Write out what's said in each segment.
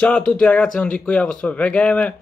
Ciao a tutti ragazzi, non di qui a vostro Gamer.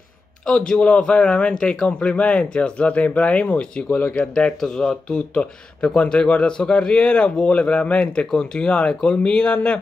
Oggi volevo fare veramente i complimenti a Zlatan Ibrahimovic di quello che ha detto soprattutto per quanto riguarda la sua carriera, vuole veramente continuare col Milan.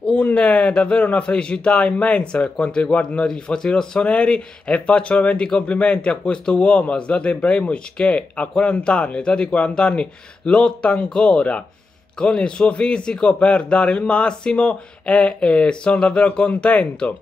Un, eh, davvero una felicità immensa per quanto riguarda noi tifosi rossoneri e faccio veramente i complimenti a questo uomo, a Zlatan Ibrahimovic che a 40 anni, l'età di 40 anni, lotta ancora con il suo fisico per dare il massimo e eh, sono davvero contento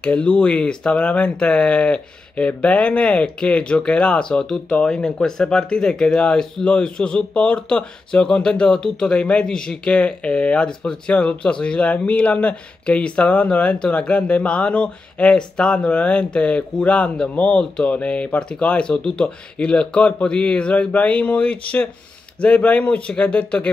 che lui sta veramente eh, bene e che giocherà soprattutto in, in queste partite che darà il, il, suo supporto. Sono contento soprattutto dei medici che eh, ha a disposizione tutta la società del Milan che gli stanno dando veramente una grande mano e stanno veramente curando molto nei particolari soprattutto il corpo di Israel Ibrahimovic. Israel Ibrahimovic che ha detto che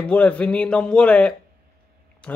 vuole finire non vuole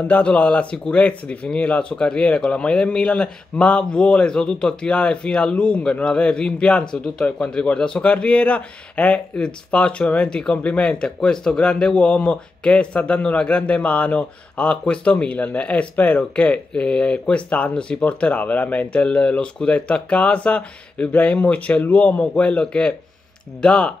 dato la, sicurezza di finire la sua carriera con la maglia del Milan, ma vuole soprattutto tirare fino a lungo e non avere rimpianti soprattutto per quanto riguarda la sua carriera e eh, faccio veramente i complimenti a questo grande uomo che sta dando una grande mano a questo Milan e spero che eh, quest'anno si porterà veramente lo scudetto a casa. Ibrahimovic è l'uomo quello che dà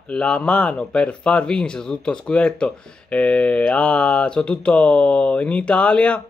la mano per far vincere tutto scudetto eh, a, soprattutto in Italia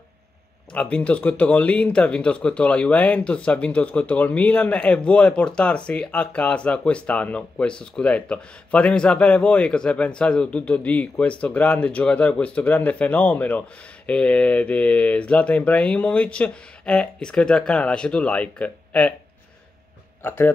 ha vinto scudetto con l'Inter, ha vinto scudetto con la Juventus, ha vinto scudetto col Milan e vuole portarsi a casa quest'anno questo scudetto. Fatemi sapere voi cosa pensate soprattutto di questo grande giocatore, questo grande fenomeno eh, di Zlatan Ibrahimovic e iscrivetevi al canale, lasciate un like e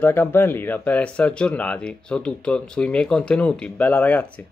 la campanellina per essere aggiornati soprattutto sui miei contenuti. Bella ragazzi!